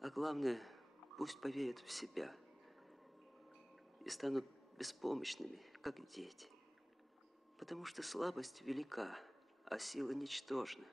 А главное, пусть поверят в себя и станут беспомощными, как дети. Потому что слабость велика, а сила ничтожна.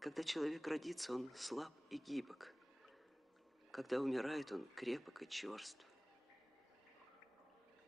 Когда человек родится, он слаб и гибок. Когда умирает, он крепок и черств.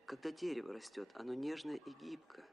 Когда дерево растет, оно нежно и гибко,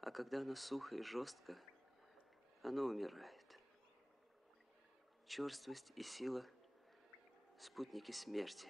а когда оно сухо и жестко, оно умирает. Черствость и сила – спутники смерти.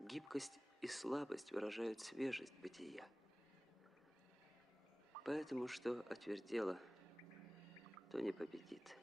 Гибкость и слабость выражают свежесть бытия. Поэтому, что отвердело – то не победит.